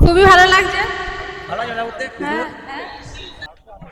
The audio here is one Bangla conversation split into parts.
খুবই ভালো লাগছে। হ্যাঁ হ্যাঁ।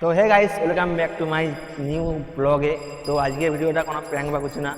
তো hey guys welcome back to my new ব্লগে তো আজকে ভিডিওটা কোনো প্র্যাঙ্ক বা কিছু না।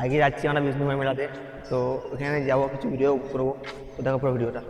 আজকে যাচ্ছি আমরা বিষ্ণুময় মেলাতে। তো ওখানে যাব কিছু ভিডিও করব। তো দেখো পুরো ভিডিওটা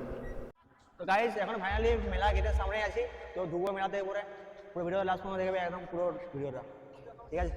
তো গাইস এখন ফাইনালি মেলা গেটের সামনে আছি। তো দুপুর মেলাতে পরে পুরো ভিডিও লাস্ট পর্যন্ত দেখবে একদম পুরো ভিডিওটা ঠিক আছে?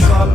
চল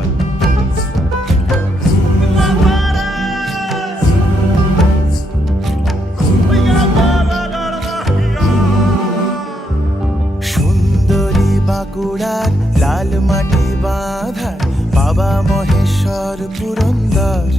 সুন্দরী বাঁকুড়ার লাল মাটি বাঁধার বাবা মহেশ্বর পুরন্দর।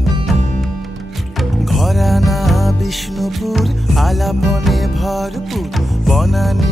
ঘরানা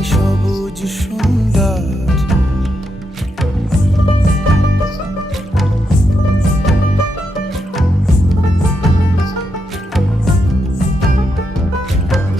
সবুজ সুন্দর।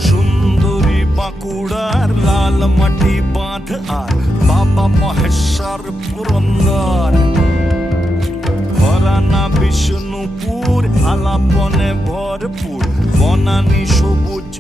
সুন্দরী বাঁকুড়ার লাল মাটি বাঁধ আর বাবা মহেশ্বর পুরন্দর। হরানা বিষ্ণুপুর, আলাপনে ভরপুর, বনানি সবুজ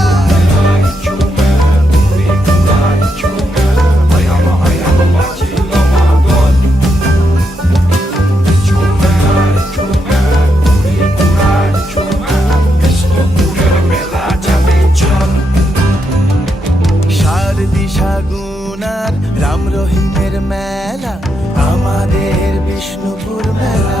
বিষ্ণুপুর মেলা।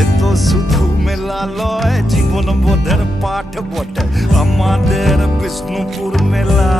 এ তো শুধু মেলা লয় জীবন বোধের পাঠ বটে। আমাদের বিষ্ণুপুর মেলা।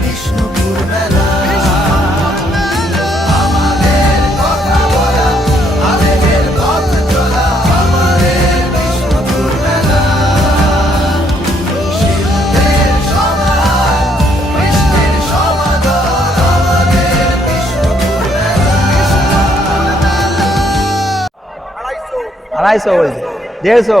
अढ़ाई सौ बोलते डेढ़ सौ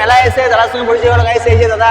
মেলা এসে দাদার সঙ্গে পরিচয় হলো গাইছে এই যে দাদা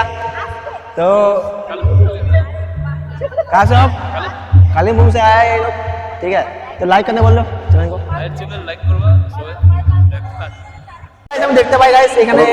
তো कहाँ से आप काली मुँह से आए लोग ठीक है तो लाइक करने बोलो चैनल को लाइक हम দেখতে পাই গাইস এখানে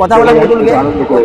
কথা বলা পুতুলকে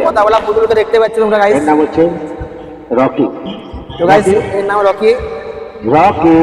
কথা বলা পুতুলকে দেখতে পাচ্ছি তোমরা গাইস নাম হচ্ছে রকি। তো গাইস এর নাম রকি। রকি।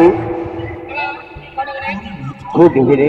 খুব হিরে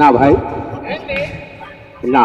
না ভাই। না।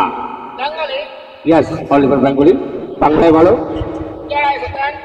ইয়াস অলিভার বেঙ্গলি বাংলায় ভালো।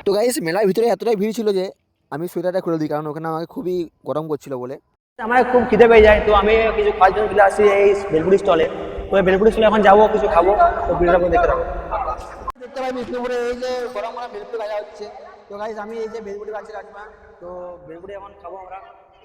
তো গাইস মেলার ভিতরে এতটাই ভিড় ছিল যে আমি সোয়েটারটা খুলে দিই কারণ ওখানে আমাকে খুবই গরম করছিল বলে। আমার খুব খিদে পেয়ে যায় তো আমি কিছু জন্য চলে আসি এই বেলপুরি স্টলে তো বেলপুরি স্টলে এখন যাব কিছু খাব তো ভিড়টা করে দেখতে পাবো পাই বিষ্ণুপুরে এই যে গরম গরম বেলপুরি ভাজা হচ্ছে। তো গাইস আমি এই যে বেলপুরি খাচ্ছি রাজমা তো বেলপুরি এখন খাব আমরা।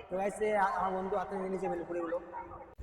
তো গাইস আমার বন্ধু হাতে নিয়ে নিয়েছে বেলপুরিগুলো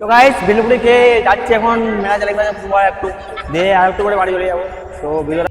তো গাইস বেলুপুরি খেয়ে যাচ্ছি এখন। মেলা চালাই একটু। দিয়ে আর একটু করে বাড়ি চলে যাব। তো ভিডিওটা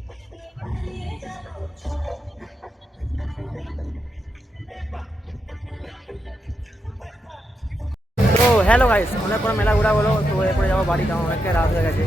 তো হ্যালো গাইস অনেক মেলা ঘোরা হলো। তো এরপরে যাব বাড়ি। কারণ অনেকটাই রাত হয়ে গেছে।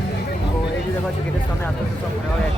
তো এই যে দেখো গেটের সামনে আস্তে সব মেলা হয়ে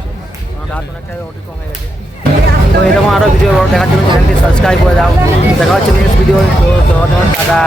রাত অনেকটাই অতিক্রম হয়ে গেছে। তো এরকম আরও ভিডিও দেখার জন্য চ্যানেলটি সাবস্ক্রাইব করে দাও। দেখা হচ্ছে নেক্সট ভিডিও তো। টাটা